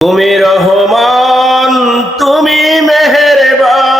তুমি রহমান, তুমি মেহেরবান।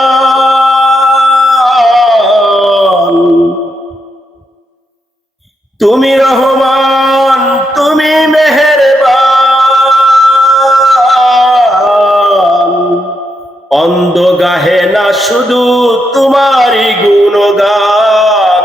তুমি রহমান, তুমি মেহেরবান। অন্ধ গাহে না শুধু তোমারই গুণগান,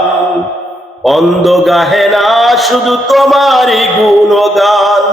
অন্ধ গাহে না শুধু তোমারই গুণগান।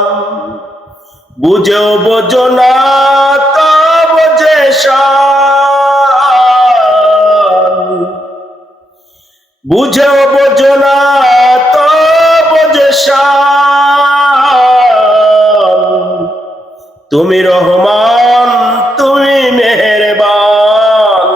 বুঝেও বোঝো না তা বোঝে। বুঝেও বোঝো না তো বোঝে। তুমি রহমান, তুমি মেহেরবান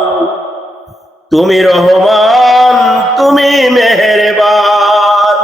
তুমি রহমান, তুমি মেহেরবান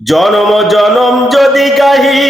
জনম যদি গাহি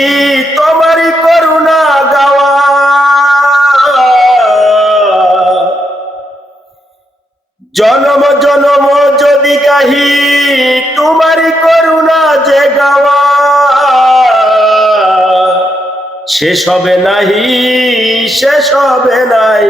তোমারই করুণা গাওয়া। জনম জনম যদি গাহি তোমারই করুণা যে গাওয়া। শেষ হবে নাহি, শেষ হবে নাই।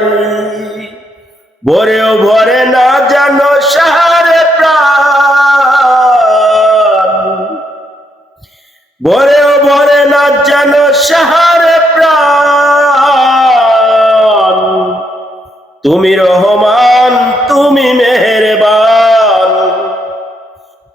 ভরেও ভরে না জানো তুমি রহমান, তুমি মেহেরবান।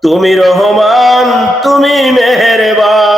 তুমি রহমান, তুমি মেহেরবান।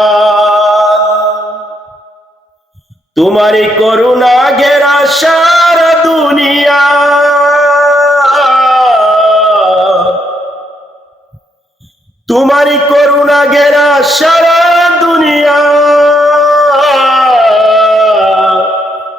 তোমারই করুণা ঘেরা সারা দুনিয়া। তোমারই করুণা ঘেরা সারা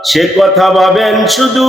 সে কথা ভাবেন শুধু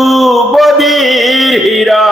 বদির হীরা।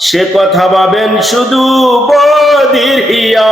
সে কথা ভাবেন শুধু বদির হিয়া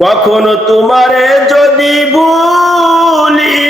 কখনো তোমারে যদি ভুলি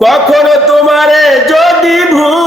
কখনো তোমারে যদি ভুলি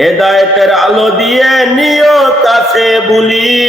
হেদায়েতের আলো দিয়ে নিও কাছে বলি।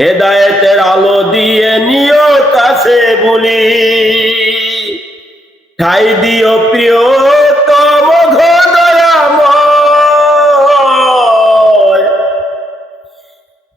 হেদায়েতের আলো দিয়ে নিও কাছে বলি। ঠাই দিও প্রিয় তম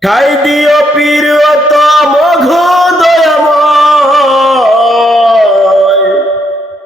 ঠাই দিও প্রিয় তম ঘদয়াময়।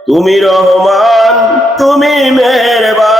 তুমি রহমান, তুমি মেহেরবান।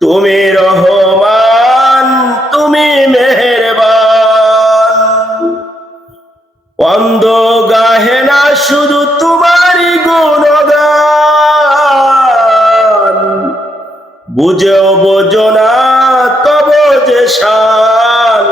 তুমি রহমান, তুমি মেহেরবান। অন্ধ গাহে না শুধু তোমারই গুণগান। বুঝেও বোঝো না তব যে শান।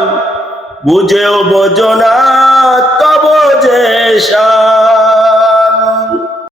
বুঝেও বোঝো না তব যে শান।